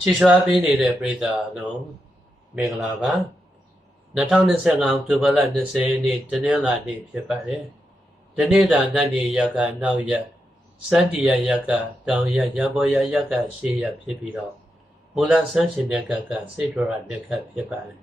ချီရွှာပေးနေတဲ့ပြည်သားအလုံးမင်္ဂလာပါ2025အောက်တိုဘာလ20ရက်နေ့တနင်္လာနေ့ဖြစ်ပါတယ်ဒီနေ့တာနတ်နေရကနောက်ရက်စတ္တိယရကတောင်ရရဘောရရကရှေ့ရဖြစ်ပြီးတော့မူလဆန်းရှင်မြတ်ကကစိတ်တော်ရလက်ခတ်ဖြစ်ပါတယ်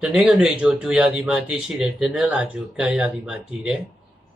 တနင်္ဂနွေကျိုတူရာဒီမှာတည်ရှိတဲ့တနင်္လာကျိုကံရာဒီမှာတည်တယ်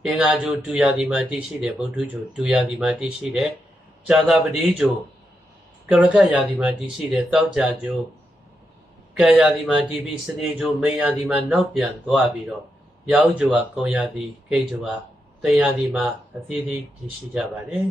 အင်္ဂါကျိုတူရာဒီမှာတည်ရှိတဲ့ဗုဒ္ဓကျိုတူရာဒီမှာတည်ရှိတဲ့ဇာတာပတိကျို ကရကရာဒီမှာတည်ရှိတဲ့တောက်ကြကျိုကံရာဒီမှာတည်ပြီးစနေကျိုမိန်ရာဒီမှာနောက်ပြန်သွားပြီးတော့ရောက်ကျိုကကုံရာဒီကိတ်ကျိုကတန်ရာဒီမှာအသီးသီးတည်ရှိကြပါတယ်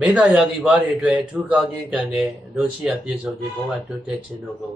မေတ္တာရာဒီဘွားတွေအတွက်အထူးကောင်းခြင်းကံနဲ့လို့ရှိရပြည့်စုံခြင်းဘဝတိုးတက်ခြင်းတို့ကို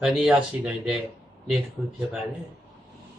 ဗဏိယရှိနိုင်တဲ့နေ့တစ်ခုဖြစ်ပါတယ်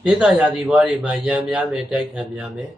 မေတ္တာရာဒီဘွားတွေမှာယံများမယ်တိုက်ခံများမယ်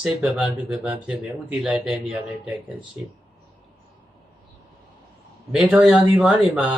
စိတ်ပပန်ဒုပပန်ဖြစ်မယ်ဥတီလိုက်တဲ့နေရာနဲ့တိုက်ခံရှိ မေထောရာဒီဘွားတွေမှာ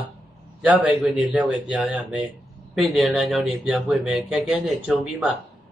ရပိုင်ခွင့်တွေလက်ဝဲပြန်ရမယ်ပြည့်နေလမ်းကြောင်းတွေပြန်ပွင့်မယ်ခက်ခဲနဲ့ဂျုံပြီးမှ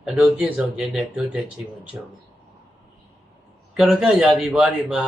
အလိုပြည့်စုံခြင်းနဲ့တိုးတက်ခြင်းကိုဂျုံမယ်ကရကရာဒီဘွားတွေမှာ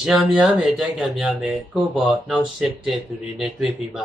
ရံများမယ်တိုက်ခံများမယ်ကိုယ့်ဘောနှောက်ရှက်တဲ့သူတွေနဲ့တွေ့ပြီးမှ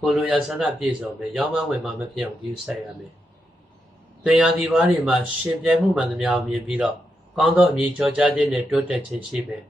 ကိုလိုရာဆန္ဒပြည့်စုံမယ်ရောင်းမဝင်မှမဖြစ်အောင်ပြုဆိုင်ရမယ်တရားဒီဘာတွေမှာရှင်ပြိုင်မှုမှန်သမျှကိုမြင်ပြီးတော့ကောင်းသောအမြင်ကြောကြားခြင်းနဲ့တိုးတက်ခြင်းရှိမယ်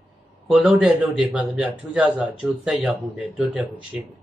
ကိုလုံးတဲ့လုပ်တွေမှန်သမျှထူးခြားစွာကျိုးသက်ရောက်မှုနဲ့တိုးတက်မှုရှိမယ်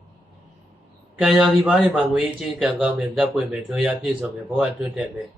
ကံရာဒီဘာတွေမှာငွေချင်းကံကောင်းမယ်လက်ပွင့်မယ်တို့ရပြည့်စုံမယ်ဘဝတိုးတက်မယ်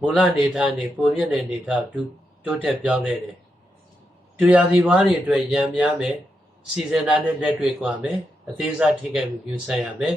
မူလနေထားနေပုံမြင့်တဲ့နေထားတိုးတက်ပြောင်းလဲတယ်တူရာဒီဘာတွေအတွက်ရံများမယ်စီစဉ်တာနဲ့လက်တွေ့ကွာမယ်အသေးစားထိခိုက်မှုပြုဆိုင်ရမယ်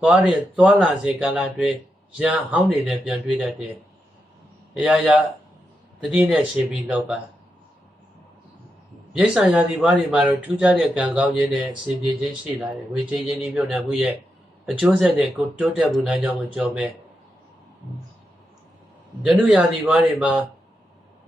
သွားတဲ့သွားလာစေကာလအတွင်းရန်ဟောင်းနေနဲ့ပြန်တွေးတတ်တယ်။အရာရာတတိနဲ့ရှင်ပြီးလောက်ပါ။ ရိတ်ဆန်ရာဒီဘာတွေမှာတော့ထူးခြားတဲ့ကံကောင်းခြင်းနဲ့အစဉ်ပြေခြင်းရှိလာတယ်။ဝေချင်းချင်းဒီမြို့နယ်မှုရဲ့အကျိုးဆက်တဲ့ကိုတိုးတက်မှုနိုင်ကြောင်းကိုကြောမယ်။ဒနုရာဒီဘာတွေမှာ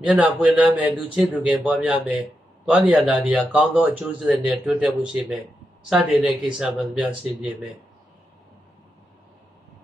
မျက်နှာပွင့်လန်းမယ်လူချစ်သူခင်ပေါ်များမယ်။သွားရလာရကောင်းသောအကျိုးဆက်နဲ့တိုးတက်မှုရှိမယ်။စတင်တဲ့ကိစ္စမှန်များရှင်းပြမယ်။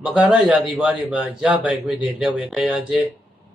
မကရယာတိဘွားတွေမှာရပိုင်ခွင့်တွေလက်ဝဲခံရခြင်း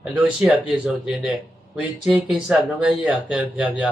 အလိုရှိအပြည့်စုံခြင်းနဲ့ဝေချေးကိစ္စလုပ်ငန်းရေးအကံပြပြ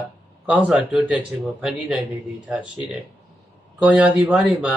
ကောင်းစွာတိုးတက်ခြင်းကိုဖန်တီးနိုင်နေသည်ထားရှိတယ်။ကွန်ယာတိဘွားတွေမှာ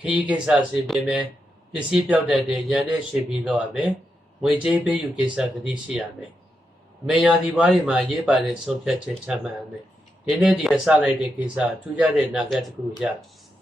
ခရီးကိစ္စဆင်ပြေမယ်ပစ္စည်းပြောက်တတ်တဲ့ရန်နဲ့ရှင်ပြီးတော့ရမယ်။ငွေကြေးပေးယူကိစ္စတတိရှိရမယ်။မေယာတိဘွားတွေမှာရေးပါတဲ့ဆုံးဖြတ်ချက်ချမှတ်ရမယ်။ဒီနေ့ဒီအစလိုက်တဲ့ကိစ္စထူးခြားတဲ့နာဂတ်တစ်ခုရ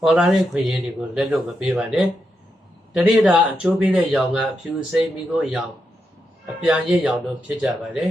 ပေါ်လာတဲ့ခွင့်ရည်တွေကိုလက်လွတ်မပေးပါနဲ့။တရိတာအကျိုးပေးတဲ့ရောင်ကအဖြူစိမ့်မိကိုရောင်အပြန်ရစ်ရောင်တို့ဖြစ်ကြပါတယ်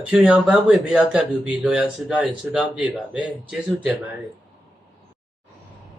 အဖြူရောင်ပန်းပွင့်ဘုရားကတ်လူပြီးလောရဆုတောင်းရင်ဆုတောင်းပြပါမယ်ကျေးဇူးတင်ပါတယ်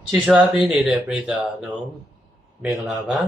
ချီရွှာပေးနေတဲ့ပြည်သားအလုံးမင်္ဂလာပါ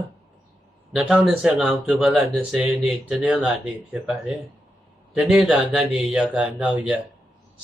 2025အောက်တိုဘာလ20ရက်နေ့တနင်္လာနေ့ဖြစ်ပါတယ်ဒီနေ့တာနတ်နေရကနောက်ရက်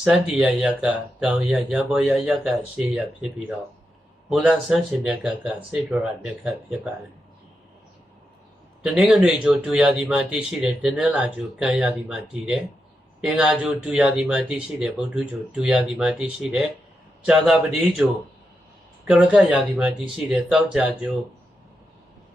စတ္တိယရကတောင်ရရဘောရရကရှေ့ရဖြစ်ပြီးတော့မူလဆန်းရှင်မြတ်ကကစိတ်တော်ရလက်ခတ်ဖြစ်ပါတယ်တနင်္ဂနွေကျိုတူရာဒီမှာတည်ရှိတဲ့တနင်္လာကျိုကံရာဒီမှာတည်တယ် အင်္ဂါကျိုတူရာဒီမှာတည်ရှိတဲ့ဗုဒ္ဓကျိုတူရာဒီမှာတည်ရှိတဲ့ဇာတာပတိကျိုကရကရာဒီမှာတည်ရှိတဲ့တောက်ကြကျို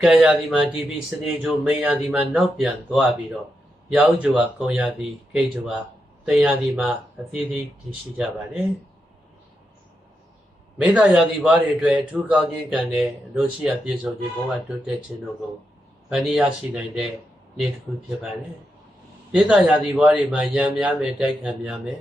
ကံရာဒီမှာတည်ပြီးစနေကျိုမိန်ရာဒီမှာနောက်ပြန်သွားပြီးတော့ရောက်ကျိုကကုံရာဒီကိတ်ကျိုကတန်ရာဒီမှာအသီးသီးတည်ရှိကြပါတယ်မေတ္တာရာသီဘွားတွေအတွက်အထူးကောင်းခြင်းကံနဲ့လို့ရှိရပြည့်စုံခြင်းဘဝတိုးတက်ခြင်းတို့ကိုဗဏိယရှိနိုင်တဲ့နေ့တစ်ခုဖြစ်ပါတယ်။ မေတ္တာရာသီဘွားတွေမှာယံများမယ်တိုက်ခံများမယ်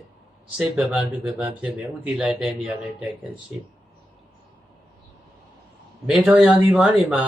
စိတ်ပပန်ဒုပပန်ဖြစ်မယ်ဥတီလိုက်တဲ့နေရာနဲ့တိုက်ခံရှိမေထောရာသီဘွားတွေမှာ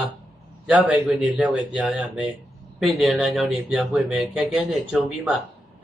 ရပိုင်ခွင့်တွေလက်ဝဲပြန်ရမယ်ပြည့်နေလမ်းကြောင်းတွေပြန်ပွင့်မယ်ခက်ခဲနဲ့ဂျုံပြီးမှ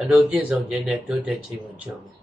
အလိုပြည့်စုံခြင်းနဲ့တိုးတက်ခြင်းကိုဂျုံမယ်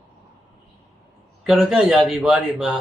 ကရကရာသီဘွားတွေမှာ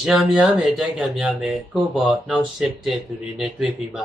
ရံများမယ်တိုက်ခံများမယ်ကိုယ့်ဘောနှောက်ရှက်တဲ့သူတွေနဲ့တွေ့ပြီးမှ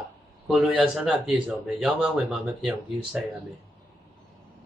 ကိုလိုရာဆန္ဒပြည့်စုံမယ်ရောင်းမဝင်မှမဖြစ်အောင်ပြုဆိုင်ရမယ်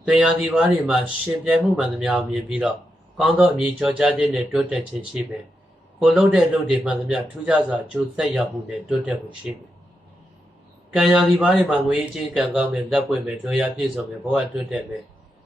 တရားဒီဘာတွေမှာရှင်ပြိုင်မှုမှန်သမျှကိုမြင်ပြီးတော့ကောင်းသောအမြင်ကြောကြားခြင်းနဲ့တိုးတက်ခြင်းရှိမယ်ကိုလုံးတဲ့လုပ်တွေမှန်သမျှထူးခြားစွာကျိုးသက်ရောက်မှုနဲ့တိုးတက်မှုရှိမယ်ကံရာဒီဘာတွေမှာငွေချင်းကံကောင်းမယ်လက်ပွင့်မယ်တို့ရပြည့်စုံမယ်ဘဝတိုးတက်မယ်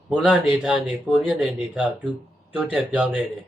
မူလနေထားနေပုံမြင့်တဲ့နေထားတိုးတက်ပြောင်းလဲတယ်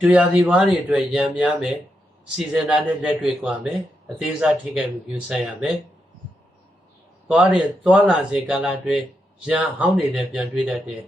တူရစီဘွားတွေအတွက်ရံများမယ်စီစဉ်တာနဲ့လက်တွေ့ကွာမယ်အသေးစားထိခိုက်မှုပြုဆိုင်ရမယ်သွားတဲ့သွားလာစေကာလအတွင်း ရံဟောင်းနေနဲ့ပြန်တွေးတတ်တယ်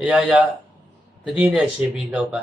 အရာရာတတိနဲ့ရှင်ပြီးလောက်ပါ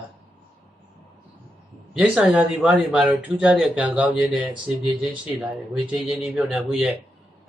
ပြိဿရာသီဘာတွေမှာတော့ထူးခြားတဲ့ကံကောင်းခြင်းနဲ့အစဉ်ပြေခြင်းရှိလာတယ်ဝေချင်းချင်းဒီမြို့နယ်မှုရဲ့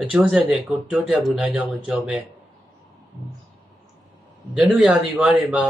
အကျိုးဆက်နဲ့ကိုတိုးတက်မှုနိုင်ကြောင်းကိုကြော်မဲ့ဒနုရာသီဘာတွေမှာ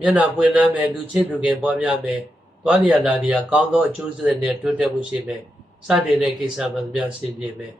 မျက်နှာပွင့်လန်းမဲ့လူချစ်သူခင်ပေါ်များမဲ့သွားလျာလာလျာကောင်းသောအကျိုးဆက်နဲ့တိုးတက်မှုရှိမဲ့စတင်တဲ့ကိစ္စမှန်သမျှဆင်ပြေမဲ့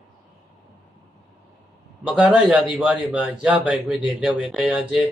မကရရာသီဘာတွေမှာရပိုင်ခွင့်တွေလက်ဝင်တရားခြင်း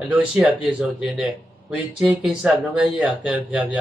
အလိုရှိအပြည့်စုံခြင်းနဲ့ဝေချေကိစ္စလုပ်ငန်းရေးအကံပြပြ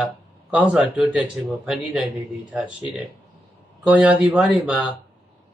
ကောင်းစွာတိုးတက်ခြင်းကိုဖန်တီးနိုင်တဲ့အနေအထားရှိတယ်။ကွန်ရာသီဘာတွေမှာ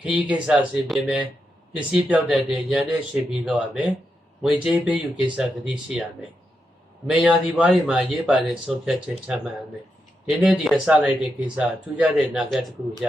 ခရီးကိစ္စဆင်ပြေမဲ့ပစ္စည်းပြောက်တတ်တဲ့ရန်နဲ့ရှင်ပြီးတော့ရမယ်။ငွေကြေးပေးယူကိစ္စတတိရှိရမယ်။မေယာသီဘာတွေမှာရေးပါတဲ့ဆုံးဖြတ်ချက်ချမှတ်ရမယ်။ဒီနေ့ဒီအစလိုက်တဲ့ကိစ္စထူးခြားတဲ့နာဂတ်တစ်ခုရ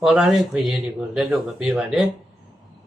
ပေါ်လာတဲ့ခွင့်ရည်တွေကိုလက်လွတ်မပေးပါနဲ့။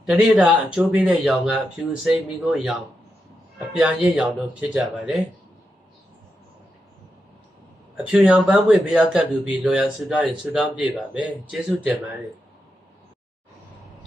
တတိတာအချိုးပေးတဲ့ရောင်ကအဖြူစိမ့်မိကိုရောင်အပြန်ရစ်ရောင်တို့ဖြစ်ကြပါတယ်။အဖြူရောင်ပန်းပွင့်ဘုရားကတ်တူပြီးလောရဆုတောင်းရင်ဆုတောင်းပြပါမယ်။ကျေးဇူးတင်ပါတယ်။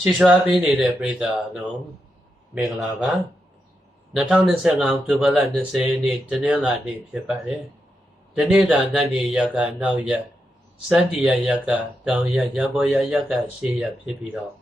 ချီရွှာပေးနေတဲ့ပရိသတ်အလုံးမင်္ဂလာပါ။2025အောက်တိုဘာလ20ရက်နေ့တနင်္လာနေ့ဖြစ်ပါတယ်။ဒီနေ့တာနတ်နေရကနောက်ရက်စတ္တိယရကတောင်ရရဘောရရကရှေ့ရဖြစ်ပြီးတော့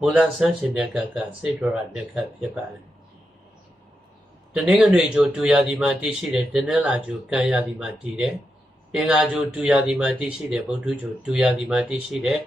မူလဆန်းရှင်မြတ်ကကစိတ်တော်ရလက်ခတ်ဖြစ်ပါတယ်။တနင်္ဂနွေကျိုတူရာဒီမှာတည်ရှိတဲ့တနင်္လာကျိုကံရာဒီမှာတည်တယ်။အင်္ဂါကျိုတူရာဒီမှာတည်ရှိတဲ့ဗုဒ္ဓကျိုတူရာဒီမှာတည်ရှိတဲ့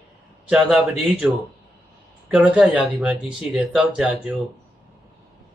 ဇာတာပတိကျိုကရကရာဒီမှာတည်ရှိတဲ့တောက်ကြကျို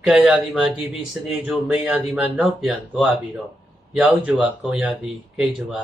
ကံရာဒီမှာတည်ပြီးစနေကျိုမိန်ရာဒီမှာနောက်ပြန်သွားပြီးတော့ရောက်ကျိုကကုံရာဒီကိတ်ကျိုက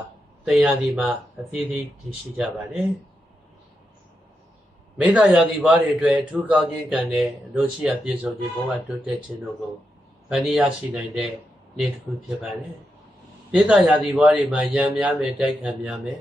တင်ရာဒီမှာအသီးသီးတည်ရှိကြပါတယ်။ မေတ္တာရာဒီဘာတွေအတွက်အထူးကောင်းခြင်းကံနဲ့အလို့ရှိရပြည့်စုံခြင်းဘဝတိုးတက်ခြင်းတို့ကိုဗန္ဒီရရှိနိုင်တဲ့နေ့တစ်ခုဖြစ်ပါတယ်။ပိဿရာသီဘွားတွေမှာရံများမယ်တိုက်ခံများမယ်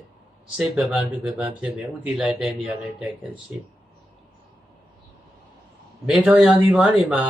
စိတ်ပပန်လူပပန်ဖြစ်မယ်ဥတီလိုက်တဲ့နေရာနဲ့တိုက်ခံရှိမေထောရာသီဘွားတွေမှာ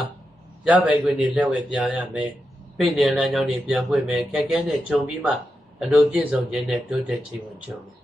ရပိုင်ခွင့်တွေလက်ဝဲပြန်ရမယ်ပိတ်နေလမ်းကြောင်းတွေပြန်ပွင့်မယ်ခက်ခဲနဲ့ဂျုံပြီးမှအလိုပြည့်စုံခြင်းနဲ့တိုးတက်ခြင်းကိုဂျုံမယ်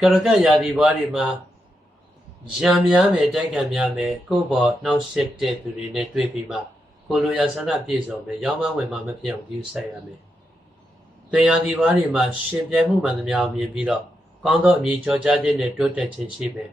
ကရကရာသီဘွားတွေမှာ ရံများမယ်တိုက်ခံများမယ်ကိုယ့်ဘောနှောက်ရှက်တဲ့သူတွေနဲ့တွေ့ပြီးမှကိုလိုရာဆန္ဒပြည့်စုံမယ်ရောင်းမဝင်မှမဖြစ်အောင်ယူဆိုင်ရမယ်တရားဒီဘာတွေမှာရှင်ပြိုင်မှုမှန်သမျှမြင်ပြီးတော့ကောင်းသောအမြင်ကြော်ကြားခြင်းနဲ့တိုးတက်ခြင်းရှိမယ်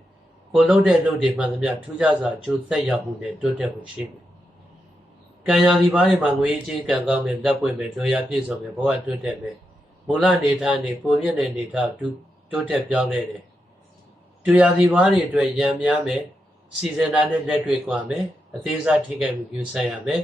ကိုလုံးတဲ့လုပ်တွေမှန်သမျှထူးခြားစွာကျိုးသက်ရောက်မှုနဲ့တိုးတက်မှုရှိမယ်ကံရာဒီဘာတွေမှာငွေကြေးကံကောင်းမယ်လက်ပွင့်မယ်လောရာပြည့်စုံမယ်ဘဝတိုးတက်မယ်မူလနေထားနေပုံမြင့်တဲ့နေထားတိုးတက်ပြောင်းလဲတယ် တူရာဒီဘာတွေအတွက်ရံများမယ်စီစဉ်တာနဲ့လက်တွေ့ကွာမယ်အသေးစားထိခိုက်မှုပြုဆိုင်ရမယ်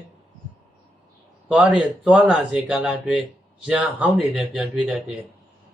။သွားတဲ့သွားလာစေကာလအတွင်းရန်ဟောင်းနေနဲ့ပြန်တွေ့တတ်တယ်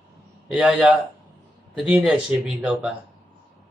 ။အရာရာတတိနဲ့ရှင်ပြီးလောက်ပါ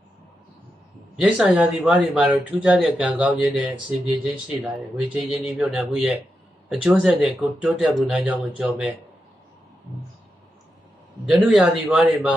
။ရိစ္ဆာယာတိဘာတွေမှာတော့ထူးခြားတဲ့ကံကောင်းခြင်းနဲ့အစဉ်ပြေခြင်းရှိလာတယ်။ဝေချင်းချင်းဒီမြို့နယ်မှုရဲ့အကျိုးဆက်နဲ့ကိုတိုးတက်မှုနိုင်ကြောင်းကိုကြော်မယ်။ဒနုယာတိဘာတွေမှာ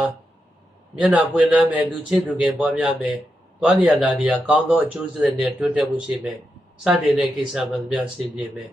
မျက်နှာပွင့်လန်းမဲ့လူချစ်သူခင်ပေါ်များမဲ့သွားလျာလာလျာကောင်းသောအကျိုးဆက်နဲ့တိုးတက်မှုရှိမယ်စတင်တဲ့ကိစ္စမှန်သမျှဆင်ပြေမယ်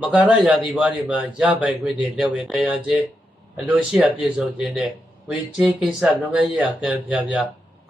မကရယာတိဘွားတွေမှာရပိုင်ခွင့်တွေလက်ဝင်တရားခြင်းအလိုရှိအပြည့်စုံခြင်းနဲ့ဝေချေကိစ္စလုပ်ငန်းရေးအကံပြပြ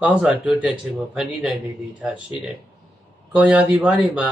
ကောင်းစွာတိုးတက်ခြင်းကိုဖန်တီးနိုင်တဲ့အနေအထားရှိတယ်။ကွန်ယာတိဘွားတွေမှာ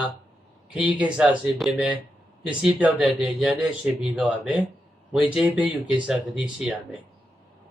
ခရီးကိစ္စဆင်ပြေမယ်ပစ္စည်းပြောက်တတ်တဲ့ရန်နဲ့ရှင်ပြီးတော့ရမယ်။ငွေကြေးပေးယူကိစ္စတတိရှိရမယ်။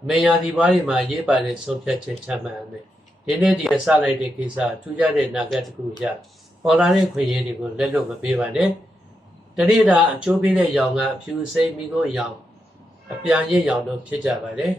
မေယာဒီဘွားတွေမှာရေးပါတဲ့ဆုံးဖြတ်ချက်ချမှတ်ရမယ်။ဒီနေ့ဒီအစလိုက်တဲ့ကိစ္စထူးခြားတဲ့နာဂတ်တစ်ခုရပေါ်လာတဲ့ခွင့်ရည်တွေကိုလက်လွတ်မပေးပါနဲ့။တတိတာအချိုးပေးတဲ့ရောင်ကအဖြူစိမ့်မိကိုရောင်အပြန်ရစ်ရောင်တို့ဖြစ်ကြပါတယ်။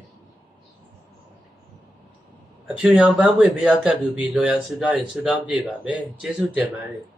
အဖြူရောင်ပန်းပွင့်ဘုရားကတ်တူပြီးလောရဆုတောင်းရင်ဆုတောင်းပြပါမယ်။ကျေးဇူးတင်ပါတယ်။